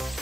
you